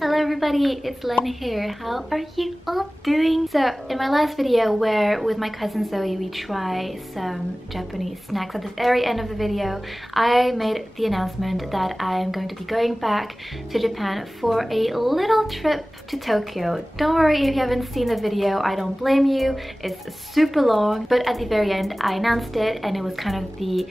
Hello everybody, it's Len here. How are you all doing? So in my last video where with my cousin Zoe we try some Japanese snacks at the very end of the video I made the announcement that I am going to be going back to Japan for a little trip to Tokyo. Don't worry if you haven't seen the video, I don't blame you. It's super long but at the very end I announced it and it was kind of the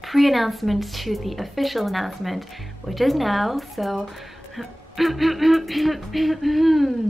pre-announcement to the official announcement which is now so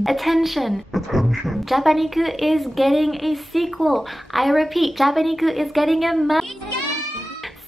Attention! Attention! Japaniku is getting a sequel. I repeat, Japaniku is getting a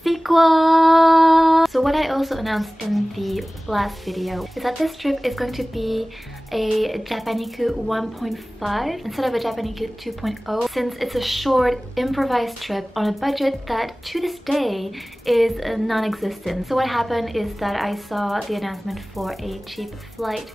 sequel! So what I also announced in the last video is that this trip is going to be a Japaniku 1.5 instead of a Japaniku 2.0 since it's a short improvised trip on a budget that to this day is non-existent. So what happened is that I saw the announcement for a cheap flight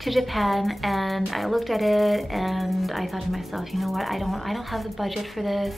to Japan and I looked at it and I thought to myself, you know what, I don't I don't have the budget for this.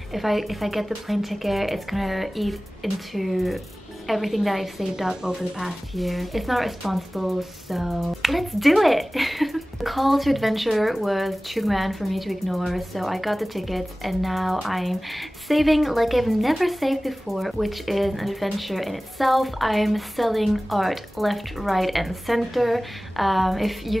If I if I get the plane ticket, it's gonna eat into everything that I've saved up over the past year. It's not responsible, so let's do it! the call to adventure was too grand for me to ignore, so I got the tickets and now I'm saving like I've never saved before, which is an adventure in itself. I'm selling art left, right, and center. Um, if you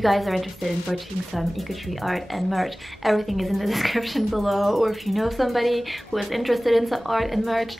guys are interested in purchasing some Ikutree art and merch, everything is in the description below, or if you know somebody who is interested in some art and merch,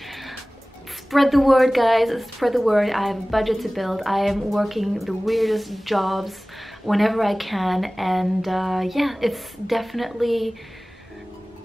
spread the word guys. Spread the word. I have a budget to build. I am working the weirdest jobs whenever i can. And uh, yeah it's definitely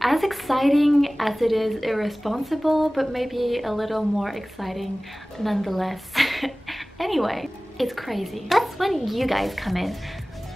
as exciting as it is irresponsible but maybe a little more exciting nonetheless. Anyway it's crazy. That's when you guys come in.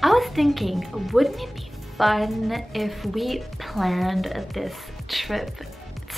I was thinking wouldn't it be fun if we planned this trip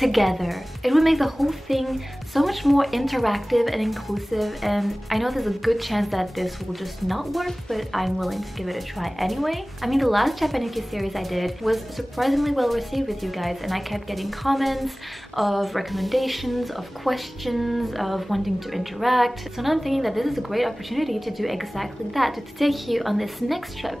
together. It would make the whole thing so much more interactive and inclusive and I know there's a good chance that this will just not work but I'm willing to give it a try anyway. I mean the last Japaniku series I did was surprisingly well received with you guys and I kept getting comments of recommendations, of questions, of wanting to interact. So now I'm thinking that this is a great opportunity to do exactly that, to take you on this next trip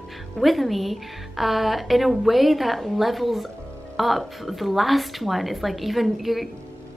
with me uh, in a way that levels up. The last one is like even you're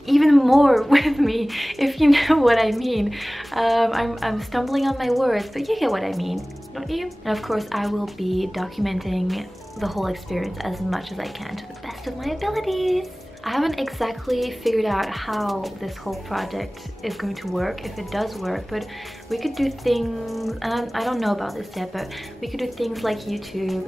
even more with me if you know what I mean. Um, I'm, I'm stumbling on my words, but you get what I mean, don't you? And of course, I will be documenting the whole experience as much as I can to the best of my abilities. I haven't exactly figured out how this whole project is going to work, if it does work, but we could do things, um, I don't know about this yet, but we could do things like YouTube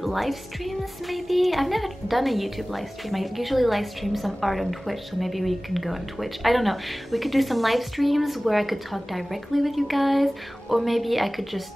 live streams maybe? I've never done a YouTube live stream. I usually live stream some art on Twitch, so maybe we can go on Twitch. I don't know. We could do some live streams where I could talk directly with you guys, or maybe I could just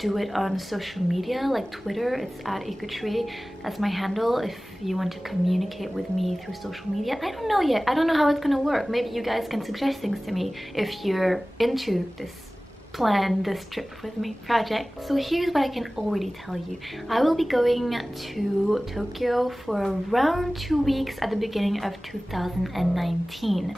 do it on social media like Twitter. It's at Ikutree That's my handle if you want to communicate with me through social media. I don't know yet. I don't know how it's gonna work. Maybe you guys can suggest things to me if you're into this plan this trip with me project. So here's what I can already tell you. I will be going to Tokyo for around two weeks at the beginning of 2019.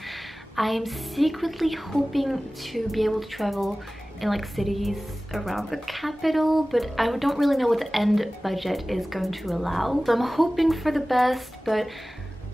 I am secretly hoping to be able to travel in like cities around the capital but I don't really know what the end budget is going to allow. So I'm hoping for the best but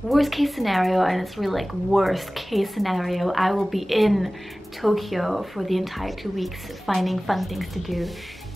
worst case scenario and it's really like worst case scenario I will be in Tokyo for the entire two weeks finding fun things to do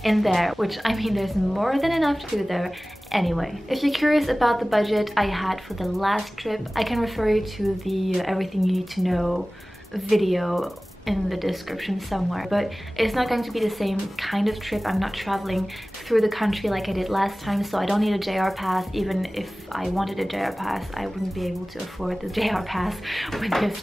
in there which I mean there's more than enough to do there. Anyway if you're curious about the budget I had for the last trip I can refer you to the uh, everything you need to know video in the description somewhere but it's not going to be the same kind of trip. I'm not traveling through the country like i did last time so i don't need a jr pass. Even if i wanted a jr pass i wouldn't be able to afford the jr pass with this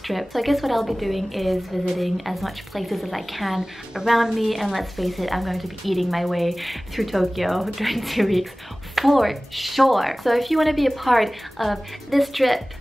trip. So i guess what i'll be doing is visiting as much places as i can around me and let's face it i'm going to be eating my way through tokyo during two weeks for sure. So if you want to be a part of this trip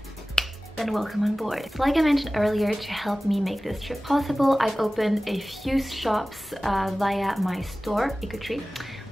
then welcome on board. Like I mentioned earlier, to help me make this trip possible, I've opened a few shops uh, via my store, Ikutree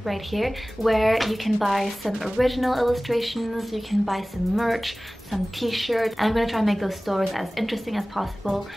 right here where you can buy some original illustrations you can buy some merch some t-shirts and i'm gonna try and make those stores as interesting as possible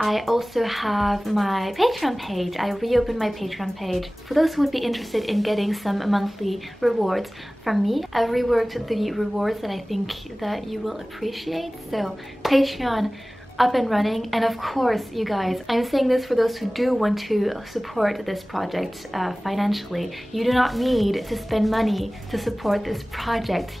I also have my Patreon page. I reopened my Patreon page. For those who would be interested in getting some monthly rewards from me, I've reworked the rewards that I think that you will appreciate. So Patreon up and running. And of course you guys i'm saying this for those who do want to support this project uh, financially. You do not need to spend money to support this project.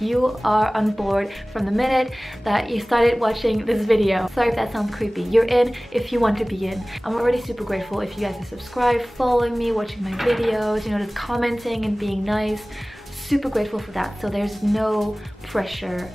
You are on board from the minute that you started watching this video. Sorry if that sounds creepy. You're in if you want to be in. I'm already super grateful if you guys are subscribed following me watching my videos you know just commenting and being nice. Super grateful for that. So there's no pressure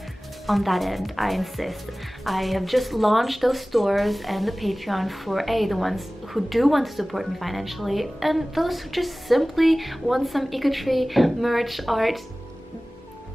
on that end, I insist. I have just launched those stores and the Patreon for A, the ones who do want to support me financially, and those who just simply want some Ikutree merch, art,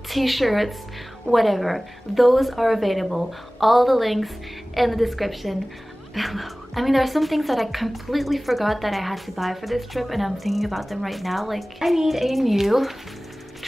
t-shirts, whatever. Those are available. All the links in the description below. I mean, there are some things that I completely forgot that I had to buy for this trip and I'm thinking about them right now. Like, I need a new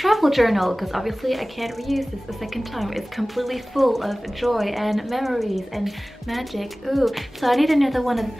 travel journal because obviously I can't reuse this a second time. It's completely full of joy and memories and magic. Ooh, so I need another one of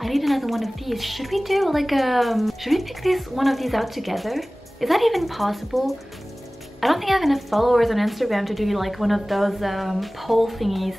I need another one of these. Should we do like um should we pick this one of these out together? Is that even possible? I don't think I have enough followers on Instagram to do like one of those um, poll thingies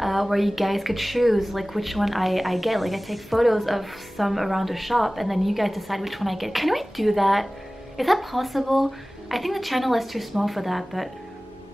uh, where you guys could choose like which one I, I get. Like I take photos of some around the shop and then you guys decide which one I get. Can we do that? Is that possible? I think the channel is too small for that, but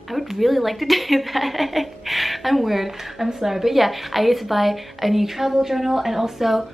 I would really like to do that. I'm weird, I'm sorry. But yeah, I need to buy a new travel journal and also,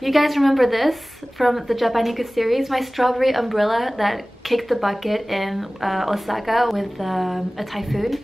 you guys remember this from the Japaniku series? My strawberry umbrella that kicked the bucket in uh, Osaka with um, a typhoon.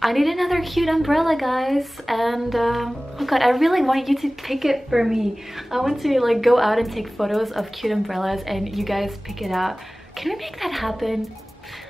I need another cute umbrella guys and um, oh god I really want you to pick it for me. I want to like go out and take photos of cute umbrellas and you guys pick it out. Can we make that happen?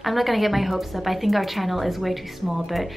I'm not gonna get my hopes up. I think our channel is way too small, but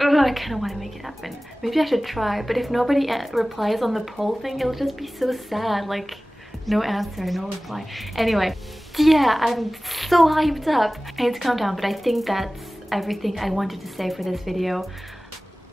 ugh, I kind of want to make it happen. Maybe I should try, but if nobody replies on the poll thing, it'll just be so sad. Like, no answer, no reply. Anyway, yeah, I'm so hyped up. I need to calm down, but I think that's everything I wanted to say for this video.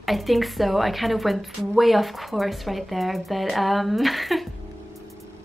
I think so. I kind of went way off course right there, but um...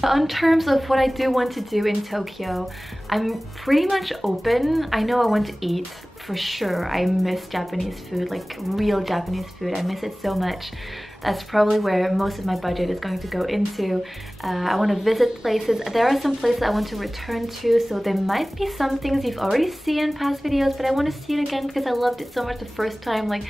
On terms of what I do want to do in Tokyo, I'm pretty much open. I know I want to eat for sure. I miss Japanese food, like real Japanese food. I miss it so much that's probably where most of my budget is going to go into. Uh, I want to visit places. There are some places I want to return to, so there might be some things you've already seen in past videos, but I want to see it again because I loved it so much the first time. Like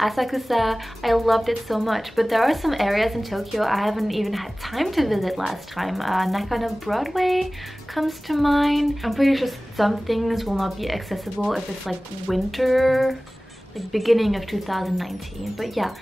Asakusa, I loved it so much. But there are some areas in Tokyo I haven't even had time to visit last time. Uh, Nakano Broadway comes to mind. I'm pretty sure some things will not be accessible if it's like winter like beginning of 2019 but yeah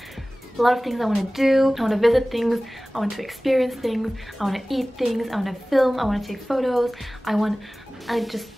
a lot of things I want to do. I want to visit things. I want to experience things. I want to eat things. I want to film. I want to take photos. I want, I just,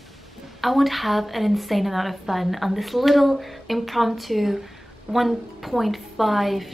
I want to have an insane amount of fun on this little impromptu 1.5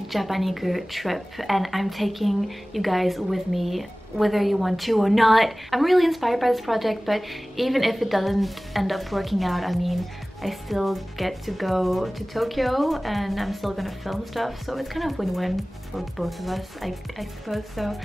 Japaniku trip and I'm taking you guys with me whether you want to or not. I'm really inspired by this project but even if it doesn't end up working out, I mean I still get to go to Tokyo and I'm still gonna film stuff so it's kind of win-win for both of us I, I suppose so.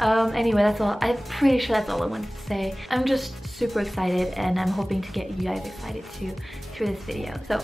Um, anyway that's all I'm pretty sure that's all I wanted to say. I'm just super excited and I'm hoping to get you guys excited too through this video. So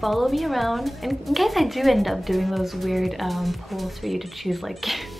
follow me around. And in case I do end up doing those weird um, polls for you to choose like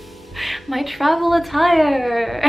my travel attire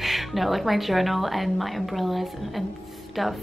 no like my journal and my umbrellas and stuff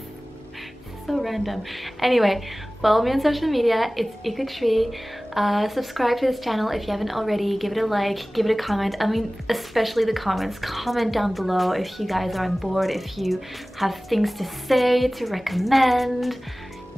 so random. Anyway, follow me on social media. It's Ikutree. Uh, subscribe to this channel if you haven't already. Give it a like, give it a comment. I mean, especially the comments. Comment down below if you guys are on board, if you have things to say, to recommend.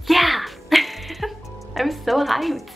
Yeah! I'm so hyped.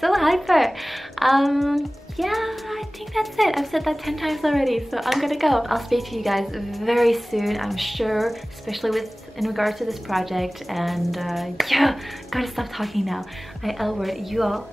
So hyper. Um, yeah, I think that's it. I've said that 10 times already, so I'm gonna go. I'll speak to you guys very soon, I'm sure, especially with in regards to this project. And uh, yeah, gotta stop talking now. I L word you all.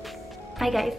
Bye guys.